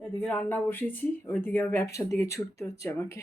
এদিকে রান্না বসিয়েছি ওইদিকে আবার ব্যবসার দিকে ছুটতে হচ্ছে আমাকে।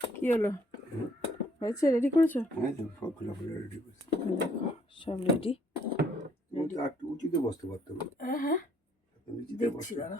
কি হলো? হয়েছে? রেডি করেছ? সব রেডি একটু উঁচুতে বসতে পারতো হ্যাঁ হ্যাঁ। দেখছি দাঁড়া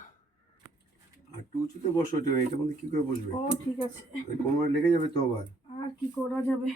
একটু উঁচুতে বসো তো এটার মধ্যে কি করে বসবে? ও ঠিক আছে। কোমরে লেগে যাবে তো আবার। আর কি করা যাবে?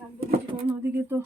একদম কিছু ওদিকে তো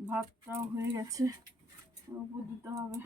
ভাতটাও হয়ে গেছে। উপর দিতে হবে।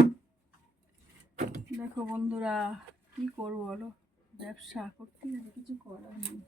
দেখো বন্ধুরা কি করব বলো? ব্যবসা করতে হবে কিছু করার নেই।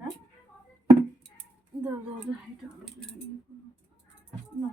হ্যাঁ? দাও দাও দাও এটা না।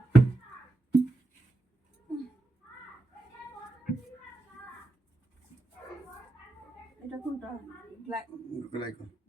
এটা কোনটা?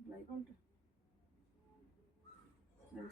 গ্লাইকনটা।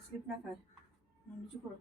স্লিপ না খায়। নিচু করো।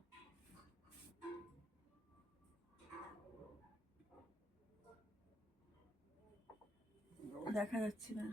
দেখা যাচ্ছে না।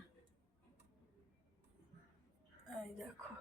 এই দেখো।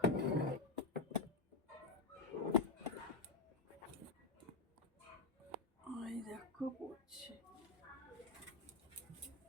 এই দেখো পড়ছে।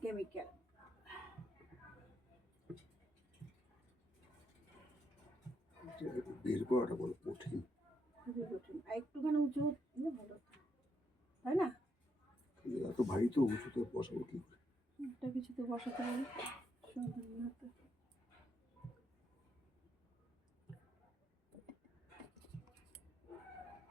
কেমিক্যাল। বের করাটা বড় কঠিন। খুবই কঠিন। আর একটুখানি উঁচু হলে ভালো। তাই না? এত ভারী তো উঁচুতে বসাবো কি করে? একটা কিছুতে বসাতে হবে।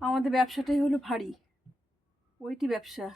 আমাদের ব্যবসাটাই হলো ভারী। ওইটি ব্যবসা।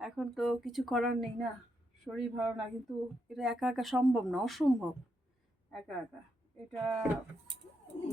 এখন তো কিছু করার নেই না। শরীর ভালো না কিন্তু এটা একা একা সম্ভব না অসম্ভব। একা একা। এটা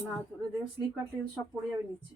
না তোরে দেখে স্লিপ কাটলে সব পড়ে যাবে নিচে।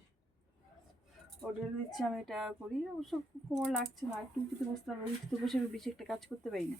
ও ঢেলে দিচ্ছে আমি এটা করি অবশ্য কোমর লাগছে না একটু উঁচুতে বসতে হবে উঁচুতে বসে আমি বেশি একটা কাজ করতে পারি না।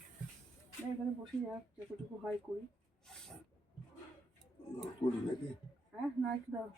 এখানে বসে যাক যতটুকু হয় করি। হ্যাঁ না একটু দাও।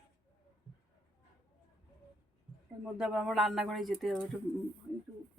এর মধ্যে আবার আমার রান্নাঘরে যেতে হবে একটু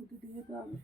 একটু দিয়ে যেতে হবে।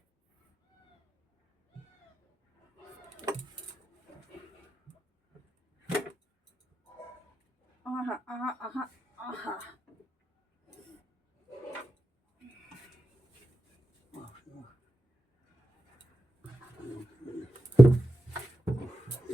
আহা আহা আহা আহা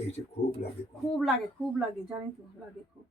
এই যে খুব লাগে খুব লাগে খুব লাগে জানি তো লাগে খুব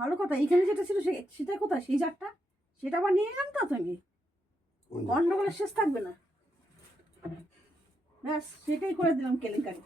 ভালো কথা এখানে যেটা ছিল সেটা কোথায়? সেই জারটা সেটা আবার নিয়ে এলাম তো তুমি? গন্ডগোলের শেষ থাকবে না। ব্যাস সেটাই করে দিলাম কেলেঙ্কারি।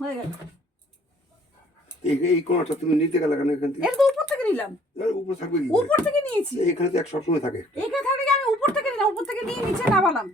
হয়ে গেল। এই কোনাটা তুমি নিতে গেলে কেন এখান থেকে? তো উপর থেকে নিলাম। উপর থাকবে উপর থেকে নিয়েছি। এখানে তো এক সবসময় থাকে। এইখানে থাকলে আমি উপর থেকে নিলাম? উপর থেকে নিয়ে নিচে নামালাম।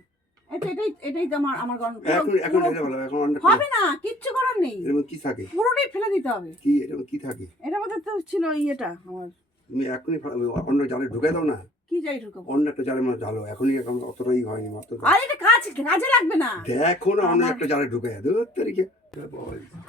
এটাই এটাই আমার আমার এখন এখন ঢেলে ভালো এখন হবে না কিচ্ছু করার নেই। এর মধ্যে কি থাকে? পুরোটাই ফেলে দিতে হবে। কি এর মধ্যে কি থাকে? এটার মধ্যে তো ছিল ইয়েটা আমার। তুমি এখনই অন্য জালে ঢুকে দাও না। কি যাই ঢুকাবো? অন্য একটা জালের মধ্যে জালো এখনই এখন অতটাই হয়নি মাত্র আর এটা কাজ কাজে লাগবে না। দেখো না অন্য একটা জালে ঢুকে দূর তারিখে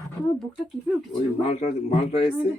আমার বুকটা কেঁপে ওই মালটা মালটা এসছে।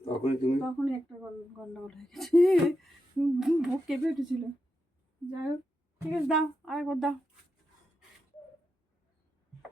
তখনই তুমি তখনই একটা গন- গন্ডগোল হয়ে গেছে। বুক কেঁপে উঠেছিল। যাই হোক। ঠিক আছে, দাও, আরেকবার দাও।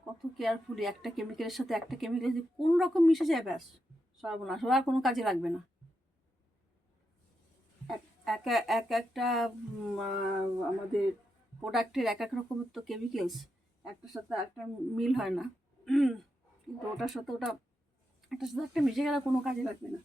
কত কেয়ারফুলি একটা কেমিক্যালের সাথে একটা কেমিক্যাল যদি কোন রকম মিশে যায়, ব্যাস, সর্বনাশ। আর কোনো কাজে লাগবে না। এক এক একটা আমাদের প্রোডাক্টের এক এক রকমের তো কেমিক্যালস একটার সাথে একটা মিল হয় না। কিন্তু ওটার সাথে ওটা, একটার সাথে একটা মিশে গেলে কোনো কাজে লাগবে না।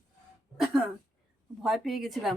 ভয় পেয়ে গেছিলাম।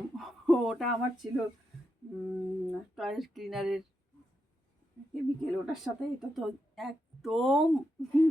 ওটা আমার ছিল টয়লেট ক্লিনারের কেমিক্যাল ওটার সাথে এটা তো একদম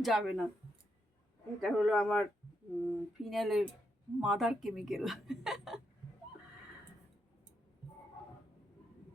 যাবে না। এটা হলো আমার ফিনালের মাদার কেমিক্যাল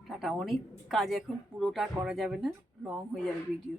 টাটা, অনেক কাজ এখন পুরোটা করা যাবে না লং হয়ে যাবে ভিডিও